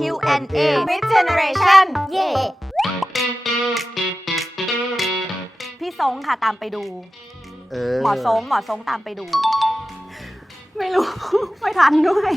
Q&A Mid Generation เย่พี่ซงค่ะตามไปดู เออหมอซงหมอซงตามไปดู ไม่รู้ ไม่ทันด้วย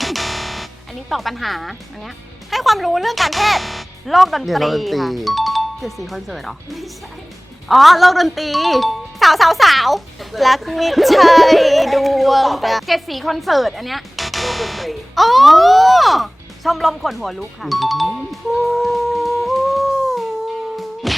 อันนี้ตอบปัญหา อันเนี้ย ให้ความรู้เรื่องการแพทย์ โลกดนเนี่ยตเรารีดนตรี ค่ะเจ็ดสีคอนเสิร์ตเหรอ ไม่ใช่ อ๋อ โลกดนตรี สาวสาวสาวรักมิดใช่ดวงแต่เจ็ดสีคอนเสิร์ตอันเนี้ยอ๋อ ชมรมขนหัวลุกค่ะ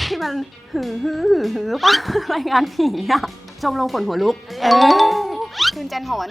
ที่มันหือหือหือหือป่ะรายงานผีอะชมรมขนหัวลุก เออคืนจันหอน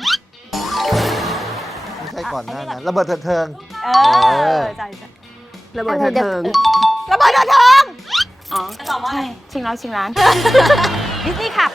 ไม่ใช่ก่อนหน้านั้นระเบิดเถิดเทิง เอเอใช่ใช่ระเบิดเถิดเทิง ระเบิดเถิดเทิงอ๋อใช่ชิงร้อยชิงล้าน ดิสนีย์ขับ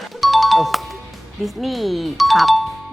ดิสนีย์ครับ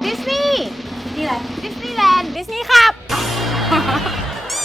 ดิสนีย์นี่อะไรดิสนีย์แลนด์ ดิสนีย์ขับ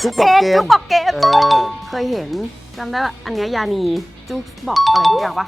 ทุกเพบอกลงเกทุมกบอกเกมเออเคยเห็นจำได้ว่าอันเนี้ยยานีจุกบอกอะไรทุกอย่างปะ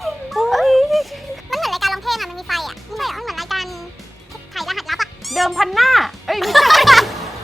มันเหมือนรายการร้องเพลงอะมันมีไฟอะไม่ใช่เหรอมันเหมือนรายการถ่ายรหัสลับอะเดิมพันหน้า เอ้ยไม่ใช่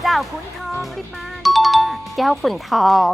เจ้าขุนทองรีบมารีบมาเจ้าขุนทอง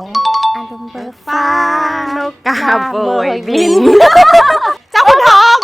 อารมณ์เบิกฟ้านกกาโบยบิน เจ้าขุนทอง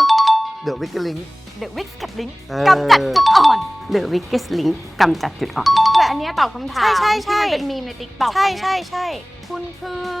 เดอะวิกเกอร์ลิงเดอะวิกกับลิงเออกำจัดจุดอ่อน เดอะวิกเกสลิงกำจัดจุดอ่อนแต่ อันนี้ตอบคำถามใช่ใช่ใช่ ที่เป็นมีมในติ๊กต็อกใช่ใช่ใช่คุณคือ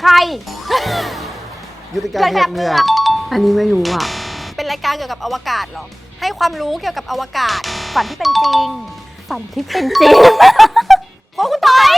ใคร ยุติการเหยียบเหงืออันนี้ไม่รู้อะ เป็นรายการเกี่ยวกับอวกาศเหรอ ให้ความรู้เกี่ยวกับอวกาศ ฝันที่เป็นจริง ฝันที่เป็นจริง พบคุณต่อย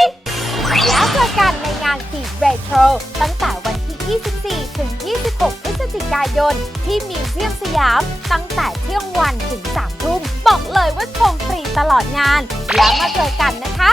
แล้วเจอกันในงานสีเรโทรตั้งแต่วันที่ 24 ถึง 26 พฤศจิกายน ที่มิวเซียมสยาม ตั้งแต่เที่ยงวันถึง 3 ทุ่มบอก ตลอดงาน แล้วมาเจอกันนะคะ